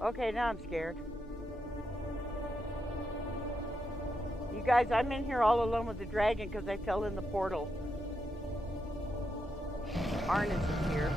Okay, now I'm scared. You guys, I'm in here all alone with the dragon because I fell in the portal. Arn is here.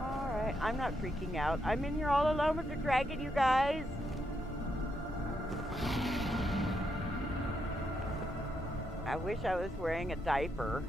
Alright, I'm not freaking out. I'm in here all alone with the dragon, you guys. I wish I was wearing a diaper.